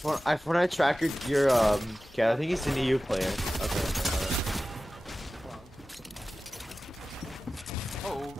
thought I thought I tracked your um. Okay, I think he's an EU player. Okay. Oh.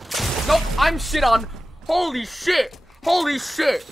Nope, I'm shit on. Holy shit. Holy shit.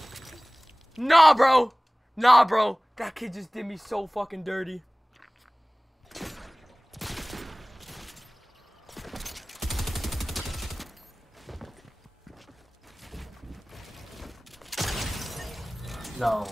Nah, bro. Nah, bro. That kid just did me so fucking dirty. No.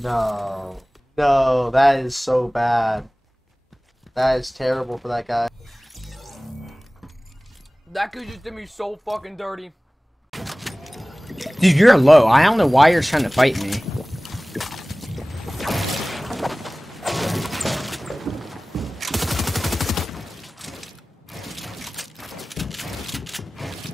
No. No, that is so bad. That is terrible for that guy. That kid just did me so fucking dirty. Dude, you're low. I don't know why you're trying to fight me.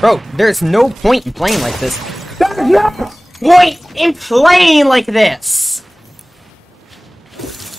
Bro, there's no point in playing like this. There's no point in playing like this!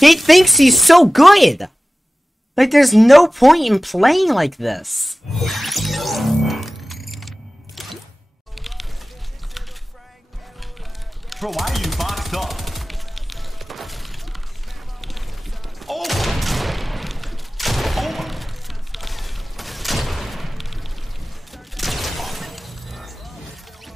He thinks he's so good! Like, there's no point in playing like this. Bro, why are you boxed up?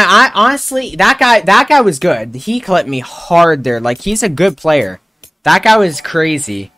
I, I honestly, that guy, that guy was good. He clipped me hard there. Like, he's a good player. That guy was crazy.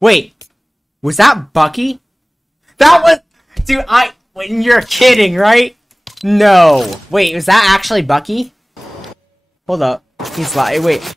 Wait, was that Bucky? That was, dude, I, when you're kidding, right? No. Wait, was that actually Bucky? Hold up. He's lying. Wait.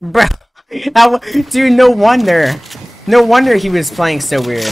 Bro. Dude, no wonder. No wonder he was playing so weird.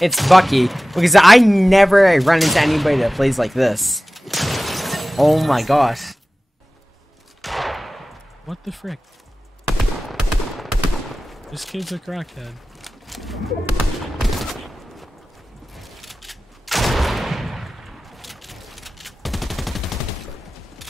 It's Bucky. Because I never run into anybody that plays like this. Oh my gosh. What the frick? This kid's a crackhead.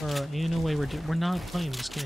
Uh, in a way, we're we're not playing this game.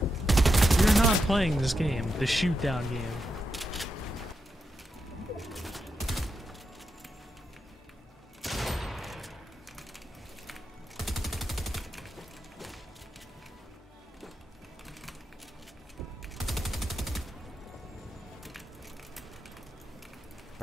We're not playing this game, the shoot down game.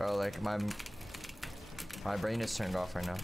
Bro, like my my brain is turned off right now.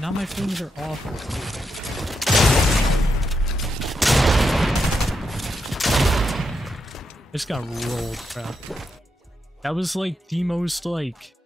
Now my frames are awful. Just got rolled, bro. That was like the most like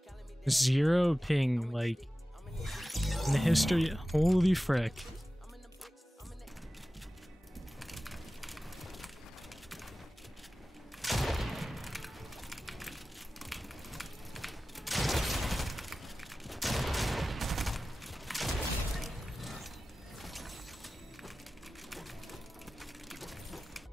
zero ping like in the history. Holy frick.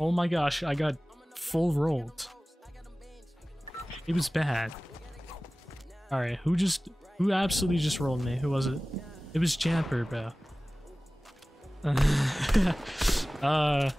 Oh my gosh, I got full rolled. It was bad. Alright, who just who absolutely just rolled me? Who was it? It was Jamper, bro. uh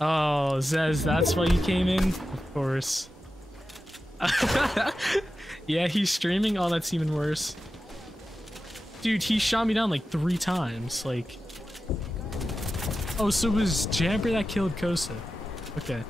oh, Zez, that's why you came in? Of course. yeah, he's streaming. Oh, that's even worse. Dude, he shot me down like three times. Like, oh, so it was Jamper that killed Kosa. Okay.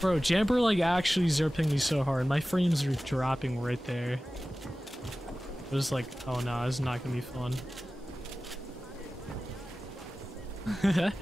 Bro, Jamper like actually zerping me so hard. My frames are dropping right there. It was like, oh no, it's not gonna be fun. I'm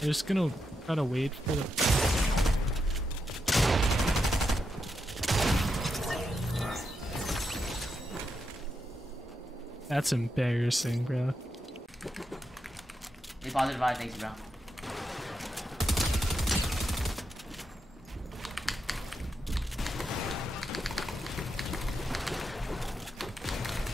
just gonna try to wait for the. That's embarrassing, bro. Hey, positive vibe, thanks, bro.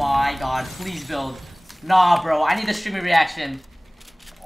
My god, please build. Nah, bro, I need the streamer reaction.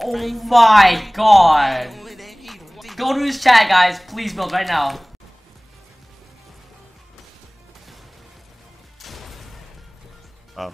Oh my god. Go to his chat, guys. Please build right now. Oh.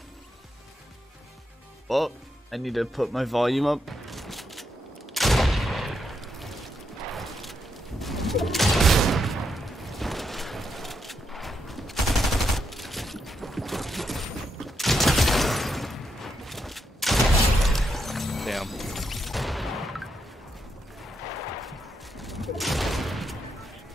Well, I need to put my volume up.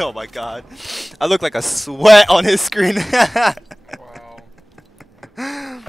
Oh my god. I look like a sweat on his screen. Wow.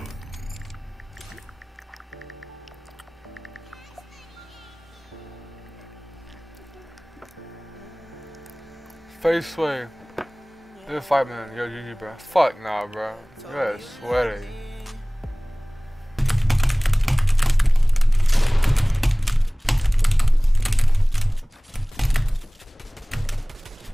Face swing. Good fight, man. Yo, GG, bro. Fuck nah, bro. You're sweaty.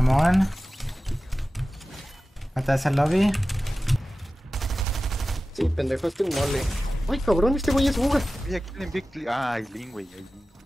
I'm on. ¿Estás el lobby? Sí, pendejo, este mole. Ay, cabrón, este güey es buga. Ay, Lin, güey.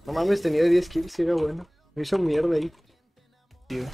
No mames, tenía 10 kills y era bueno. Me hizo mierda ahí. I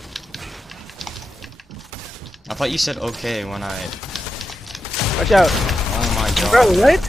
thought you said okay when I. Watch out. Oh my god. Bro, what?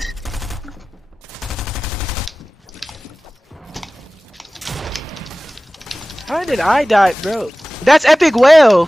How did I die, bro? That's EpikWhale.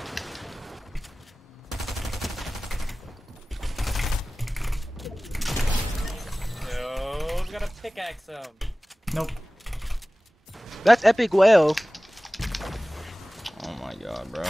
Yo, got a pickaxe him. Nope. That's EpikWhale. Oh my god, bro.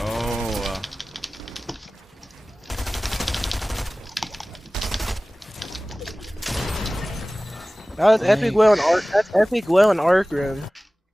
That was EpikWhale in arc. That's EpikWhale in Arkhram.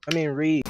I mean read.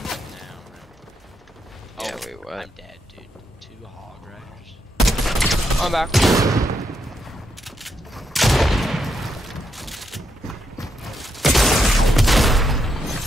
Yeah, wait, what? I'm dead, dude. Two hog riders. I'm back.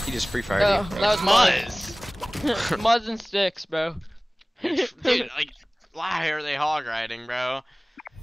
He just free fired No, you. that was Muzz. Muzz and sticks, bro. dude, like, why are they hog riding, bro?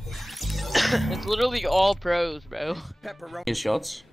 It's literally all pros, bro. His shots.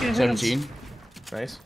17. Nice.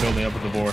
Building up with the boar.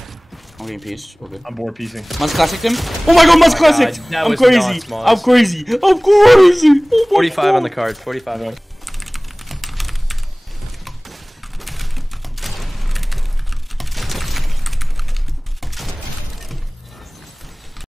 I'm getting piece. Okay. I'm boar piecing. Muzz classic him. Oh my god, Muzz oh my classic! God, that I'm crazy. I'm crazy. I'm crazy. Oh my 45 on the card. 45 on.